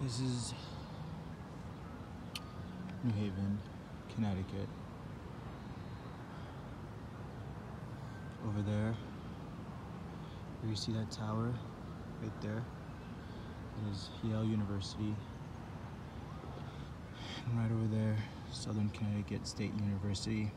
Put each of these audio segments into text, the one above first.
This is New Haven, Connecticut. Over there, you see that tower right there, it is Yale University. And right over there, Southern Connecticut State University.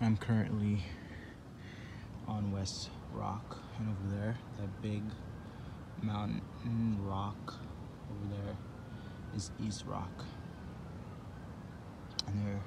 I'm currently on West Rock, and over there, that big mountain rock over there is East Rock. And there are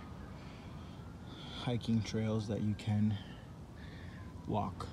hiking trails that you can walk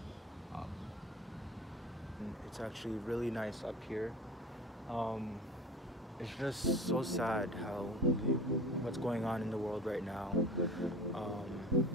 up. It's actually really nice up here. Um, it's just so sad how what's going on in the world right now. Um,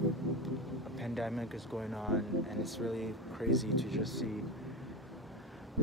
a pandemic is going on, and it's really crazy to just see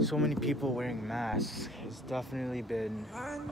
so many people wearing masks. It's definitely been um,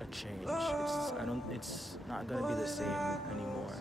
a change. It's I don't. It's not gonna be the same anymore.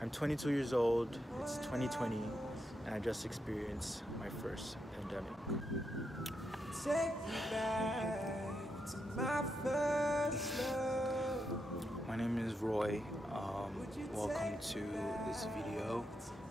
I'm 22 years old. It's 2020, and I just experienced my first pandemic. My name is Roy. Um, welcome to this video.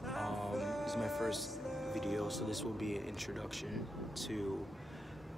Um, this is my first video, so this will be an introduction to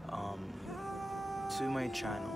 um, to my channel.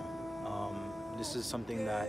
Um, this is something that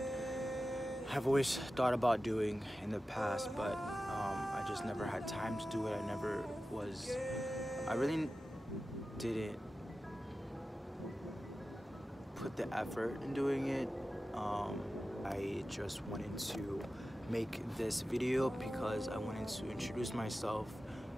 I've always thought about doing in the past, but um, I just never had time to do it. I never was. I really didn't put the effort in doing it. Um, I just wanted to make this video because I wanted to introduce myself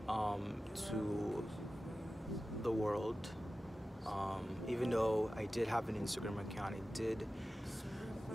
um, to the world. Um, even though I did have an Instagram account, I did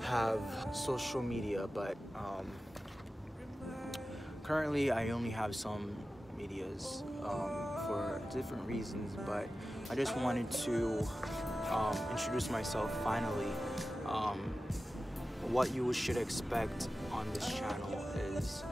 have social media, but um, currently I only have some medias um, for different reasons. But I just wanted to um, introduce myself finally. Um, what you should expect on this channel is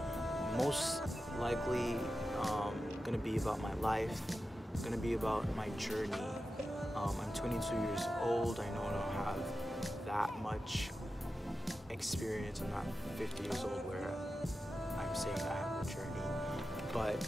most likely um, gonna be about my life, gonna be about my journey. Um, I'm 22 years old. I know I don't have that much experience. I'm not 50 years old where I'm saying I have a journey, but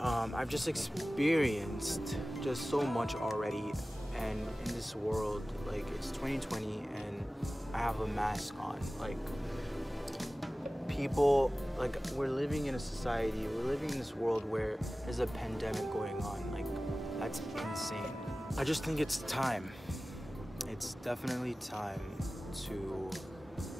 um, I've just experienced just so much already. And in this world, like it's 2020, and I have a mask on. Like people, like we're living in a society, we're living in this world where there's a pandemic going on. Like that's insane. I just think it's time. It's definitely time to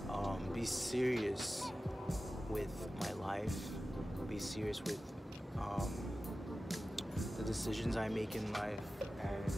um, be serious with my life, be serious with um, the decisions I make in life, and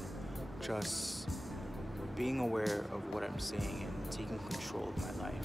just being aware of what I'm saying and taking control of my life.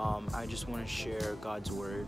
Um, I just want to share God's word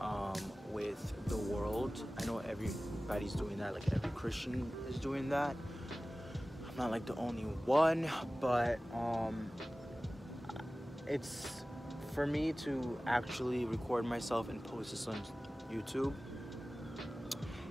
um, with the world. I know everybody's doing that, like every Christian is doing that. I'm not like the only one, but um, it's for me to actually record myself and post this on YouTube.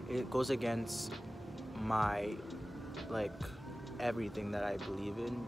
It goes against my like everything that I believe in.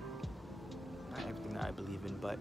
Not everything that I believe in, but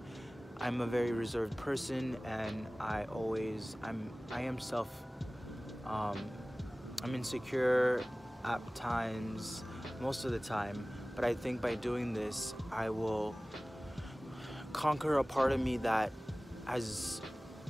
I'm a very reserved person and I always I'm I am self um, I'm insecure at times most of the time but I think by doing this I will conquer a part of me that has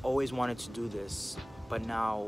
always wanted to do this but now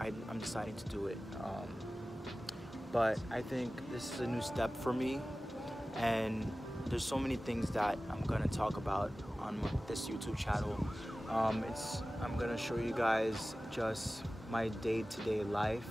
I, am deciding to do it. Um, but I think this is a new step for me and there's so many things that I'm gonna talk about on this YouTube channel. Um, it's I'm gonna show you guys just my day-to-day -day life.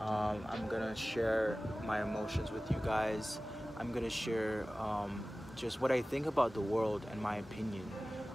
Um, I'm gonna share my emotions with you guys. I'm gonna share um, just what I think about the world and my opinion.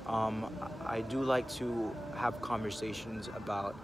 Um, I do like to have conversations about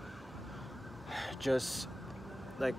just like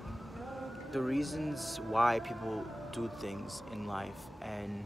the reasons why people do things in life and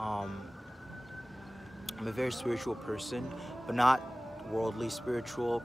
um, I'm a very spiritual person but not worldly spiritual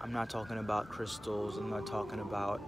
I'm not talking about crystals I'm not talking about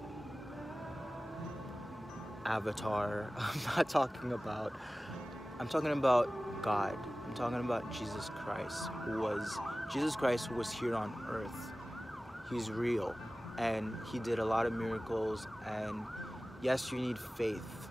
Avatar. I'm not talking about. I'm talking about God. I'm talking about Jesus Christ, who was Jesus Christ, who was here on earth. He's real, and he did a lot of miracles. And yes, you need faith,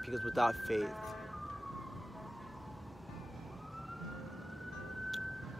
because without faith,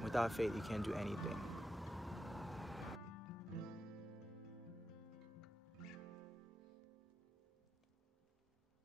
without faith, you can't do anything.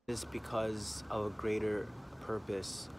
This because of a greater purpose,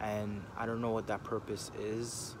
and I don't know what that purpose is,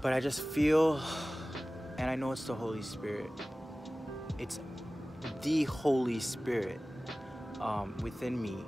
but I just feel, and I know it's the Holy Spirit. It's the Holy Spirit um, within me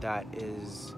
that is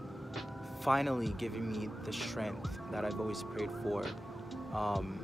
finally giving me the strength that I've always prayed for um,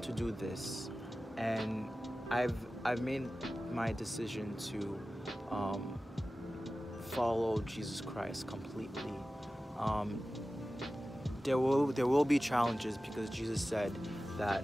to do this, and I've I've made my decision to um, follow Jesus Christ completely. Um, there will there will be challenges because Jesus said that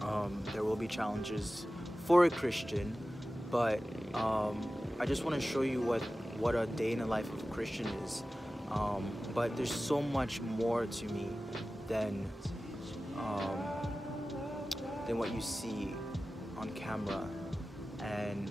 um, there will be challenges for a Christian, but um, I just want to show you what what a day in the life of a Christian is. Um, but there's so much more to me than um, than what you see on camera, and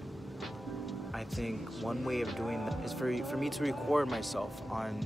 I think one way of doing that is for for me to record myself on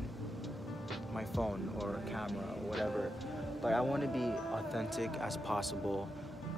my phone or camera or whatever. But I want to be authentic as possible.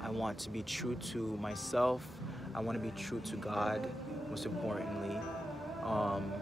I want to be true to myself. I want to be true to God, most importantly. Um,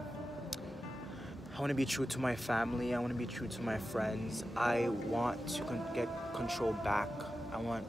I want to be true to my family. I want to be true to my friends. I want to con get control back. I want.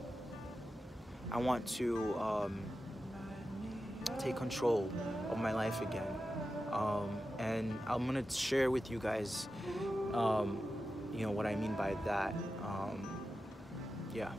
I want to um, take control of my life again. Um, and I'm gonna share with you guys, um, you know, what I mean by that. Um, yeah.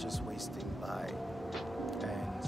Just wasting by. And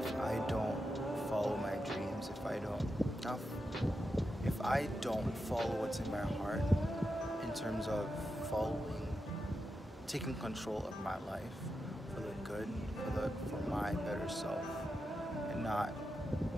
if I don't follow my dreams, if I don't, not if I don't follow what's in my heart in terms of following, taking control of my life for the good, for the for my better self, and not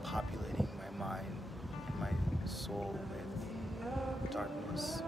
populating my mind and my soul with darkness.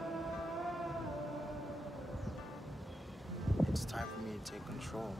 It's time for me to take control.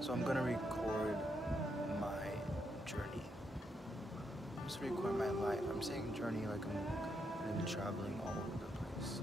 So I'm gonna record my journey. I'm just record my life. I'm saying journey like I'm gonna be traveling all over the place.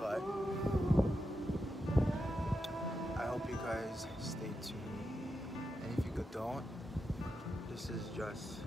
But I hope you guys stay tuned. And if you don't, this is just